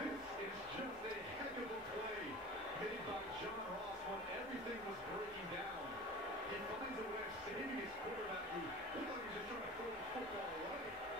This is just a heck of a play made by John Ross when everything was breaking down. He finds a way of saving his quarterback who looked like he's just trying to throw the football away.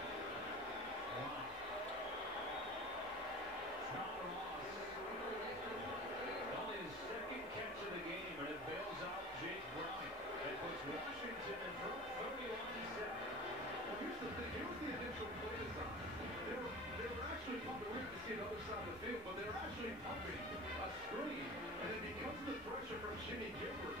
the field, but they're actually pumping a screen. And it becomes the pressure from Jimmy Gifford.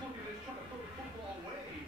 Looking at trying to put the football away.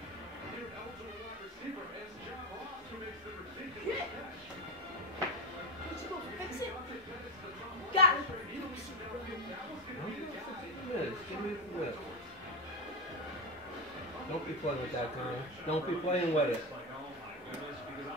Here, eligible wide receiver John Ross, who makes the ridiculous yeah. catch. Fix it. Got it. Don't be playing with that, girl. Don't be playing with it.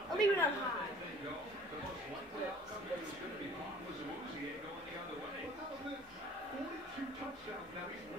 I leave it on high. Thank you.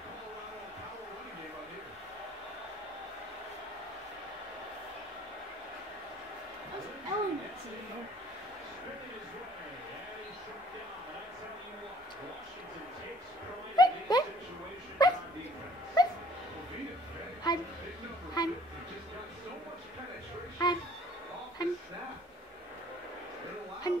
hun,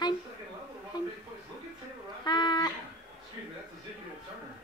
hun, hun. Ah. Excuse me, that's Turner.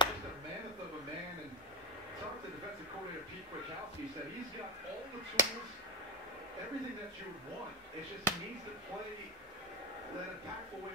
Just a of a man, to defensive coordinator Pete said he's got all the tools, everything that you want. Just needs to play that impactful way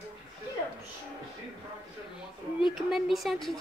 Recommend me sent to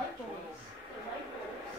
Pac-12. bulbs. The light bulbs.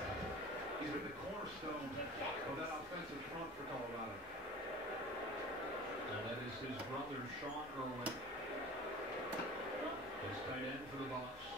He's been the cornerstone of that offensive front for Colorado. And that is his brother, Sean Irwin. His tight end for the Buffs.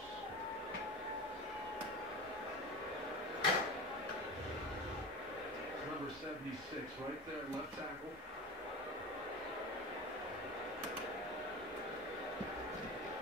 Number 76 right there, left tackle.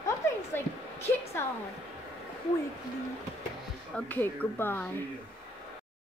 That thing's like kicks on quickly. Okay, goodbye.